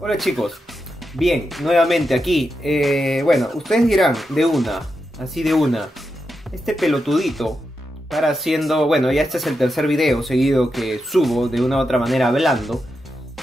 Hola chicos, bien, nuevamente aquí. Eh, bueno, ustedes dirán, de una, así de una, este pelotudito para haciendo, bueno, ya este es el tercer video seguido que subo de una u otra manera hablando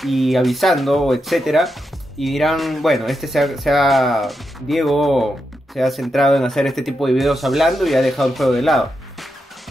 y avisando, etcétera. Y dirán, bueno, este se ha, se ha, Diego se ha centrado en hacer este tipo de videos hablando y ha dejado el juego de lado.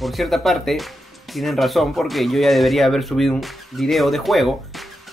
Por cierta parte, tienen razón porque yo ya debería haber subido un video de juego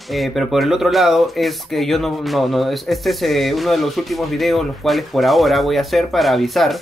eh, pero por el otro lado es que yo no, no, no este es eh, uno de los últimos videos los cuales por ahora voy a hacer para avisar.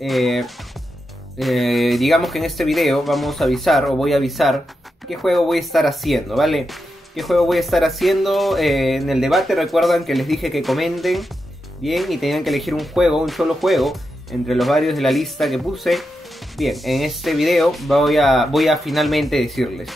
Eh, digamos que en este video vamos a avisar o voy a avisar qué juego voy a estar haciendo, ¿vale? ¿Qué juego voy a estar haciendo? en el debate recuerdan que les dije que comenten bien y tenían que elegir un juego, un solo juego entre los varios de la lista que puse. Bien, en este video voy a, voy a finalmente decirles.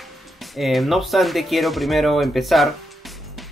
Eh, no obstante, quiero primero empezar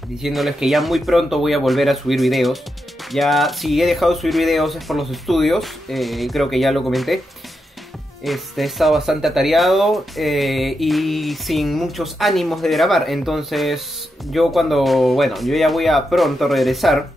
diciéndoles que ya muy pronto voy a volver a subir videos. Ya, si he dejado de subir videos es por los estudios, eh, creo que ya lo comenté. Este, he estado bastante atareado eh, y sin muchos ánimos de grabar. Entonces, yo cuando, bueno, yo ya voy a pronto regresar.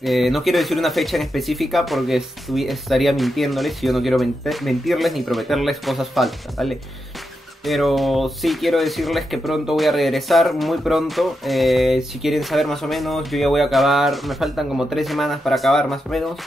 no quiero decir una fecha en específica porque estaría mintiéndoles. Yo no quiero mentirles ni prometerles cosas falsas, ¿vale? Pero sí quiero decirles que pronto voy a regresar, muy pronto. Eh, si quieren saber más o menos, yo ya voy a acabar. Me faltan como tres semanas para acabar más o menos.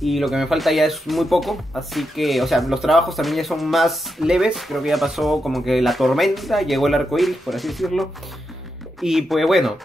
Y lo que me falta ya es muy poco. Así que, o sea, los trabajos también ya son más leves. Creo que ya pasó como que la tormenta, llegó el arco iris, por así decirlo. Y pues bueno,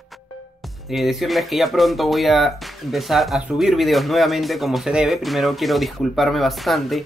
eh, decirles que ya pronto voy a empezar a subir videos nuevamente como se debe. Primero quiero disculparme bastante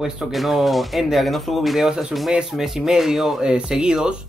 puesto que no, Ende, que no subo videos hace un mes, mes y medio eh, seguidos.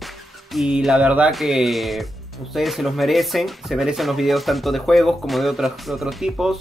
Y la verdad que ustedes se los merecen, se merecen los videos tanto de juegos como de otros, otros tipos.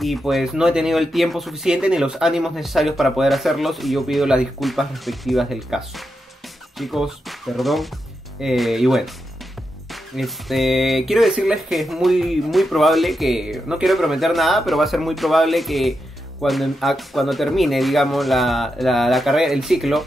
Y pues no he tenido el tiempo suficiente ni los ánimos necesarios para poder hacerlos y yo pido las disculpas respectivas del caso. Chicos, perdón. Eh, y bueno, este, quiero decirles que es muy, muy probable que, no quiero prometer nada, pero va a ser muy probable que cuando, cuando termine, digamos, la, la, carrera, el ciclo,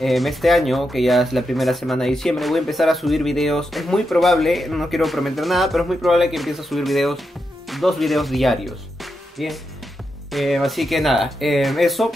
eh, este año, que ya es la primera semana de diciembre, voy a empezar a subir videos. Es muy probable, no quiero prometer nada, pero es muy probable que empiece a subir videos, dos videos diarios. Bien, eh, así que nada, eh, eso.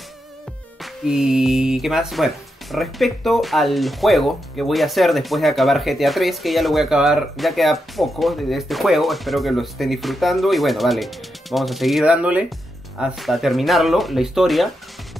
Y qué más, bueno, respecto al juego que voy a hacer después de acabar GTA 3, que ya lo voy a acabar, ya queda poco de este juego, espero que lo estén disfrutando y bueno, vale, vamos a seguir dándole hasta terminarlo, la historia.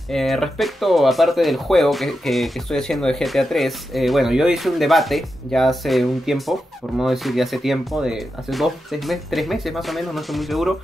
Eh, respecto, aparte del juego que, estoy haciendo de GTA 3, eh, bueno, yo hice un debate ya hace un tiempo, por no decir ya hace tiempo, de hace dos, tres, meses más o menos, no estoy muy seguro,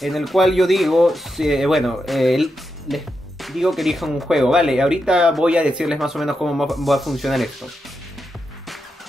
en el cual yo digo, eh, bueno, les digo que elijan un juego, vale, ahorita voy a decirles más o menos cómo va a funcionar esto.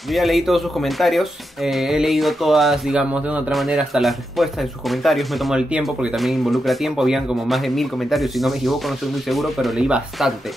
Yo ya leí todos sus comentarios, eh, he leído todas, digamos, de una otra manera hasta las respuestas de sus comentarios, me tomó el tiempo porque también involucra tiempo, habían como más de mil comentarios, si no me equivoco, no estoy muy seguro, pero leí bastante.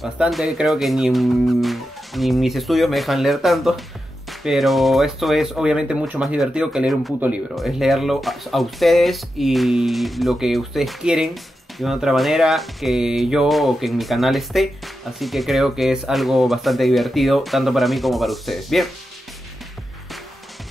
Bastante, creo que ni, ni mis estudios me dejan leer tanto, pero esto es obviamente mucho más divertido que leer un puto libro, es leerlo a ustedes y lo que ustedes quieren de una otra manera que yo o que en mi canal esté. Así que creo que es algo bastante divertido, tanto para mí como para ustedes. Bien.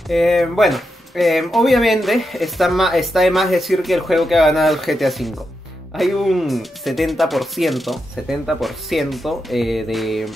Eh, bueno, eh, obviamente está, está de más decir que el juego que ha ganado es GTA V. Hay un 70%, 70% eh, de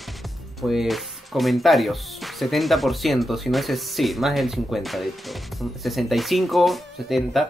pues comentarios. 70%, si no es sí, más del 50 de hecho. 65, 70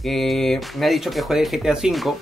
que me ha dicho que juegue GTA V.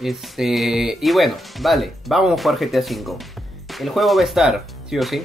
Este, y bueno, vale, vamos a jugar GTA V. El juego va a estar, sí o sí.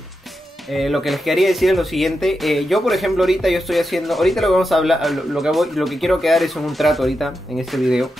Eh, lo que les quería decir es lo siguiente. Eh, yo, por ejemplo, ahorita yo estoy haciendo. Ahorita lo que vamos a hablar. Lo que, lo que quiero quedar es un trato ahorita, en este video.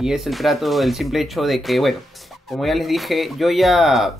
Y es el trato, el simple hecho de que, bueno, como ya les dije, yo ya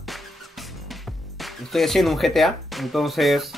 estoy haciendo un GTA. Entonces,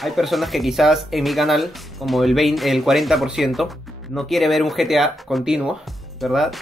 hay personas que quizás en mi canal, como el, 20, el 40%, no quiere ver un GTA continuo, ¿verdad?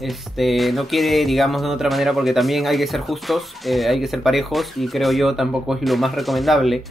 Este, no quiere, digamos, de otra manera, porque también hay que ser justos, eh, hay que ser parejos, y creo yo tampoco es lo más recomendable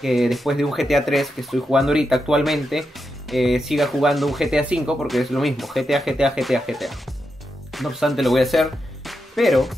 que después de un GTA 3 que estoy jugando ahorita actualmente, eh, siga jugando un GTA 5, porque es lo mismo, GTA, GTA, GTA, GTA. No obstante, lo voy a hacer, pero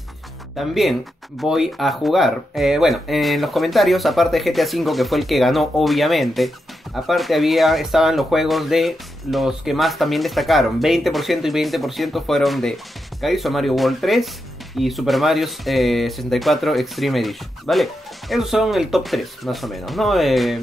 también voy a jugar, eh, bueno, en los comentarios, aparte de GTA 5, que fue el que ganó, obviamente, Aparte había, estaban los juegos de los que más también destacaron. 20% y 20% fueron de Kaizo Mario World 3 y Super Mario 64 eh, Extreme Edition. ¿Vale? Esos son el top 3, más o menos, ¿no? Eh,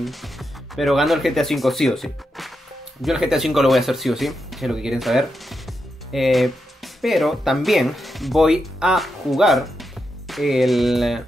pero ganó el GTA 5 sí o sí. Yo el GTA 5 lo voy a hacer sí o sí, si es lo que quieren saber. Eh, pero también voy a jugar el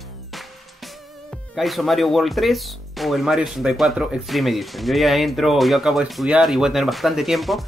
Kaizo Mario World 3 o el Mario 64 Extreme Edition. Yo ya entro, yo acabo de estudiar y voy a tener bastante tiempo.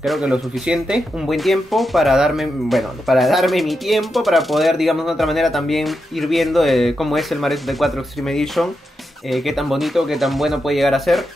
Creo que lo suficiente, un buen tiempo para darme, bueno, para darme mi tiempo para poder, digamos de otra manera, también ir viendo eh, cómo es el Mario 64 Extreme Edition, eh, qué tan bonito, qué tan bueno puede llegar a ser.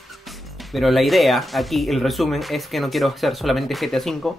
Pero la idea aquí, el resumen, es que no quiero hacer solamente GTA V,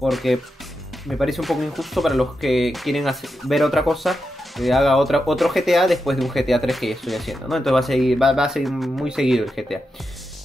porque me parece un poco injusto para los que quieren ver otra cosa que haga otra, otro GTA después de un GTA 3 que estoy haciendo, ¿no? Entonces va a seguir, va, a seguir muy seguido el GTA.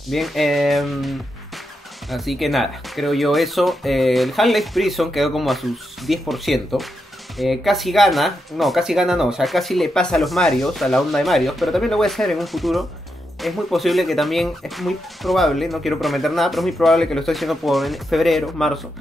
Bien, em, así que nada, creo yo eso. Eh, el Half-Life Prison quedó como a sus 10%. Eh, casi gana, no, casi gana no, o sea, casi le pasa a los Marios, a la onda de Mario, pero también lo voy a hacer en un futuro. Es muy posible que también, es muy probable, no quiero prometer nada, pero es muy probable que lo estoy haciendo por febrero, marzo,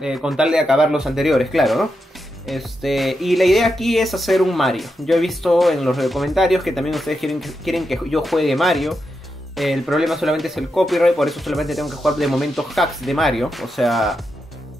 eh, con tal de acabar los anteriores, claro, ¿no? Este, y la idea aquí es hacer un Mario. Yo he visto en los comentarios que también ustedes quieren, quieren que yo juegue Mario. El problema solamente es el copyright, por eso solamente tengo que jugar de momento hacks de Mario. O sea,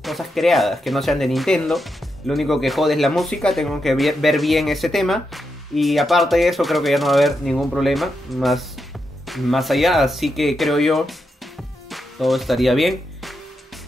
cosas creadas que no sean de Nintendo. Lo único que jode es la música, tengo que ver bien ese tema. Y aparte de eso, creo que ya no va a haber ningún problema más, más allá. Así que creo yo, todo estaría bien.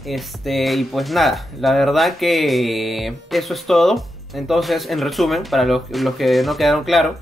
Este, y pues nada, la verdad que eso es todo. Entonces, en resumen, para los, que no quedaron claros,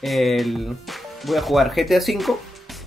voy a jugar GTA V,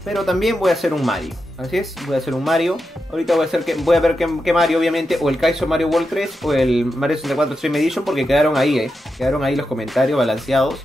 pero también voy a hacer un Mario. Así es, voy a hacer un Mario. Ahorita voy a hacer que voy a ver qué, Mario, obviamente, o el Kaizo Mario World 3 o el Mario 64 Extreme Edition, porque quedaron ahí, eh. Quedaron ahí los comentarios balanceados.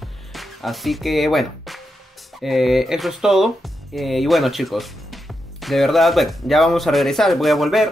Así que bueno, eh, eso es todo. Eh, y bueno, chicos, de verdad, bueno, ya vamos a regresar, voy a volver.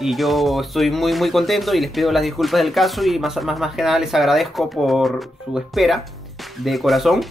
Y yo estoy muy muy contento y les pido las disculpas del caso y más, más, más que nada les agradezco por su espera de corazón.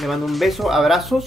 Le mando un beso, abrazos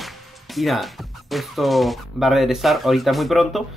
y nada, esto va a regresar ahorita muy pronto.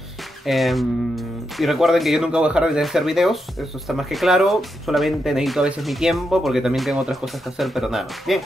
Em, y recuerden que yo nunca voy a dejar de hacer videos, eso está más que claro. Solamente necesito a veces mi tiempo porque también tengo otras cosas que hacer, pero nada. Bien,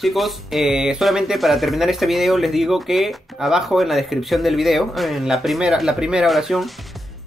chicos, eh, solamente para terminar este video les digo que abajo en la descripción del video, en la primera, la primera oración,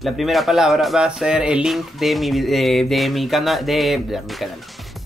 la primera palabra va a ser el link de mi, de, mi, canal de, mi canal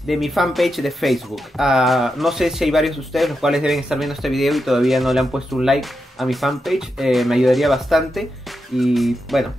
de mi fanpage de Facebook. Ah, no sé si hay varios de ustedes los cuales deben estar viendo este video y todavía no le han puesto un like a mi fanpage. Eh, me ayudaría bastante. Y bueno,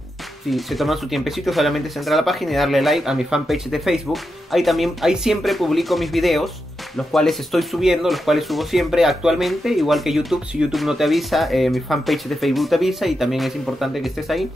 si se toman su tiempecito, solamente es entrar a la página y darle like a mi fanpage de Facebook. Ahí también, ahí siempre publico mis videos, los cuales estoy subiendo, los cuales subo siempre actualmente, igual que YouTube. Si YouTube no te avisa, eh, mi fanpage de Facebook te avisa y también es importante que estés ahí.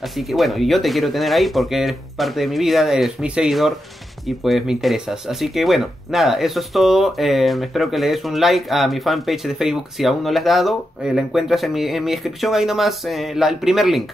Así que bueno, y yo te quiero tener ahí porque eres parte de mi vida, eres mi seguidor y pues me interesas. Así que bueno, nada, eso es todo. Eh, espero que le des un like a mi fanpage de Facebook si aún no le has dado. Eh, la encuentras en mi, en mi, descripción ahí nomás, eh, el primer link.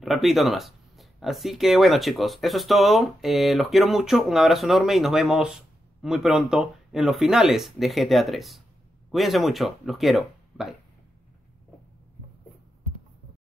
Rapidito nomás. Así que bueno chicos, eso es todo. los quiero mucho, un abrazo enorme y nos vemos muy pronto en los finales de GTA 3. Cuídense mucho, los quiero. Bye.